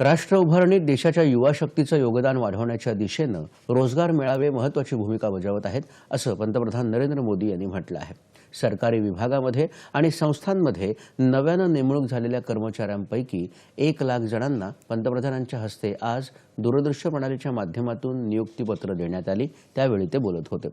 राष्ट्र उभारणीत देशाच्या युवा शक्तीचं योगदान वाढवण्याच्या दिशेनं रोजगार मेळावे महत्वाची भूमिका बजावत आहेत असं पंतप्रधान नरेंद्र मोदी यांनी म्हटलं आहे. सरकारी विभागामध्ये आणि संस्थांमध्ये नव्यानं नेमणूक झालेल्या कर्मचाऱ्यांपैकी एक लाख जणांना पंतप्रधानांच्या हस्ते आज दूरदृश्य प्रणालीच्या माध्यमातून नियुक्तीपत्र देण्यात आली त्यावेळी ते बोलत होते.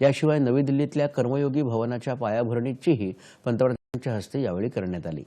याशिवाय नवी दिल्लीतल्या कर्मयोगी भवनाच्या पायाभरणीचीही पंतप्रधानांच्या हस्ते यावेळी करण्यात आली.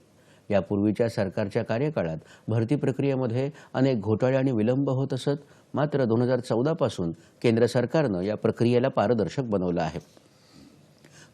यापूर्वीच्या सरकारच्या कार्यकाळात भरती प्रक्रियेमध्ये अनेक घोटाळे आणि विलंब होत असत मात्र दोन हजार चौदापासून केंद्र सरकारनं या प्रक्रियेला पारदर्शक बनवलं आहे.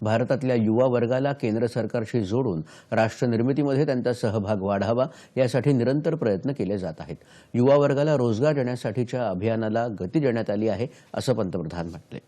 भारतातल्या युवा वर्गाला केंद्र सरकारशी जोडून राष्ट्रनिर्मितीमध्ये त्यांचा सहभाग वाढावा यासाठी निरंतर प्रयत्न केले जात आहेत. युवा वर्गाला रोजगार देण्यासाठीच्या अभियानाला गती देण्यात आली आहे असं पंतप्रधान म्हटले.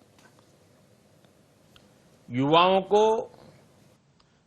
युवाओं को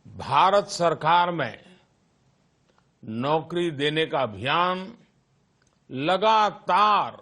भारत सरकार में नौकरी देने का अभियान लगातार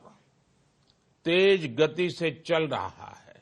तेज गति से चल रहा है।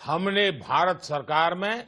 हमने भारत सरकार में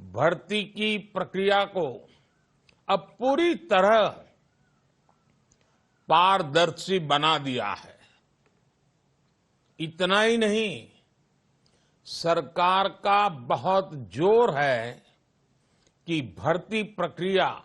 भर्ती की प्रक्रिया को अब पूरी तरह पारदर्शी बना दिया है। इतना ही नहीं, सरकार का बहुत ज़ोर है कि भर्ती प्रक्रिया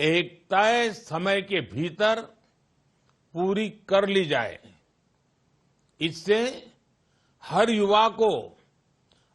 एक तय समय के भीतर पूरी कर ली जाए। इससे हर युवा को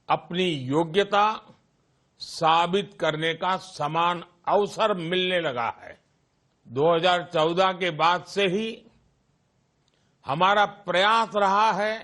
अपनी योग्यता साबित करने का समान अवसर मिलने लगा है। 2014 के बाद से ही हमारा प्रयास रहा है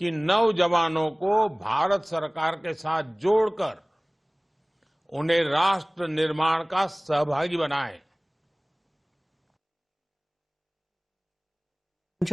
कि नौजवानों को भारत सरकार के साथ जोड़कर उन्हें राष्ट्र निर्माण का सहभागी बनाएं।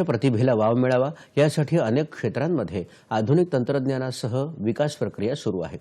प्रतिभेला वाव मिळावा यासाठी अनेक क्षेत्रांमध्ये आधुनिक तंत्रज्ञानासह विकास प्रक्रिया सुरू आहे.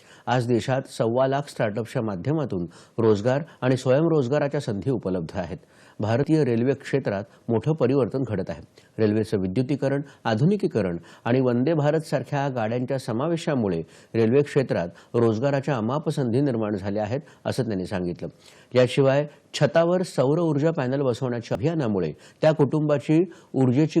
आज देशात सव्वा लाख स्टार्टअपच्या माध्यमातून रोजगार आणि स्वयंरोजगाराच्या संधी उपलब्ध आहेत. भारतीय रेल्वे क्षेत्रात मोठं परिवर्तन घडत आहे. रेल्वेचं विद्युतीकरण आधुनिकीकरण आणि वंदे भारत सारख्या गाड्यांच्या समावेशामुळे रेल्वे क्षेत्रात रोजगाराच्या अमाप संधी निर्माण झाल्या आहेत असं त्यांनी सांगितलं. याशिवाय छतावर सौर ऊर्जा पॅनल बसवण्याच्या अभियानामुळे त्या कुटुंबाची ऊर्जेची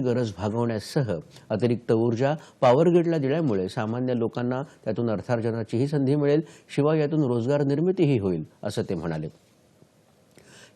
गरज भागवण्यासह अतिरिक्त ऊर्जा पॉवर ग्रीडला दिल्यामुळे सामान्य लोकांना त्यातून अर्थार्जनाचीही संधी मिळेल शिवाय यातून रोजगार निर्मितीही होईल असं ते म्हणाले.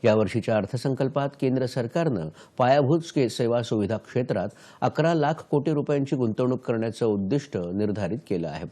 यावर्षीच्या अर्थसंकल्पात केंद्र सरकारनं पायाभूत सेवा सुविधा क्षेत्रात अकरा लाख कोटी रुपयांची गुंतवणूक करण्याचं उद्दिष्ट निर्धारित केलं आहे.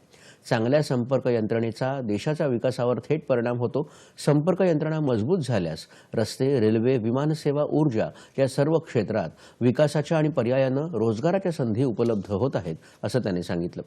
चांगल्या संपर्क यंत्रणेचा देशाच्या विकासावर थेट परिणाम होतो. संपर्क यंत्रणा मजबूत झाल्यास रस्ते रेल्वे विमानसेवा ऊर्जा या सर्व क्षेत्रात विकासाच्या आणि पर्यायानं रोजगाराच्या संधी उपलब्ध होत आहेत असं त्यांनी सांगितलं.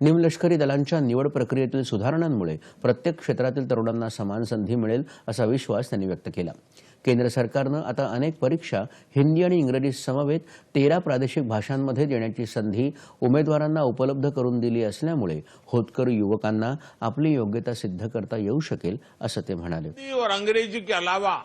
निमलष्करी दलांच्या निवड प्रक्रियेतील सुधारणांमुळे प्रत्येक क्षेत्रातील तरुणांना समान संधी मिळेल असा विश्वास त्यांनी व्यक्त केला. केंद्र सरकारनं आता अनेक परीक्षा हिंदी आणि इंग्रजी समवेत तेरा प्रादेशिक भाषांमध्ये देण्याची संधी उमेदवारांना उपलब्ध करून दिली असल्यामुळे होतकर युवकांना आपली योग्यता सिद्ध करता येऊ शकेल असं ते म्हणाले. और अंग्रेजी के अलावा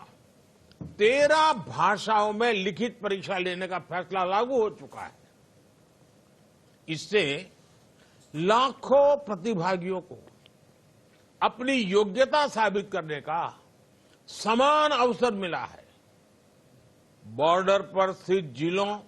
तेरह भाषाओं में लिखित परीक्षा लेने का फैसला लागू हो चुका है। इससे लाखों प्रतिभागियों को अपनी योग्यता साबित करने का समान अवसर मिला है। बॉर्डर पर स्थित जिलों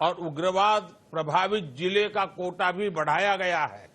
और उग्रवाद प्रभावित ज़िले का कोटा भी बढ़ाया गया है।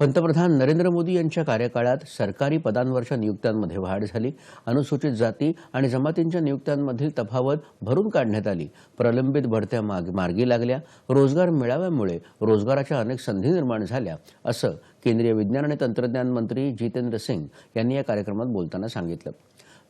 पंतप्रधान नरेंद्र मोदी यांच्या कार्यकाळात सरकारी पदांवरच्या नियुक्त्यांमध्ये वाढ झाली. अनुसूचित जाती आणि जमातींच्या नियुक्त्यांमधील तफावत भरून काढण्यात आली. प्रलंबित भरत्या माग- मार्गी लागल्या. रोजगार मिळाव्यामुळे रोजगाराच्या अनेक संधी निर्माण झाल्या असं केंद्रीय विज्ञान आणि तंत्रज्ञान मंत्री जितेंद्र सिंग यांनी या कार्यक्रमात बोलताना सांगितलं.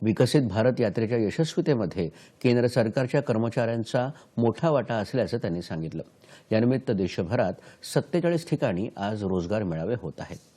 विकसित भारत यात्रेच्या यशस्वीतेमध्ये केंद्र सरकारच्या कर्मचाऱ्यांचा मोठा वाटा असल्याचं त्यांनी सांगितलं. यानिमित्त देशभरात सत्तेचाळीस ठिकाणी आज रोजगार मेळावे होत आहेत.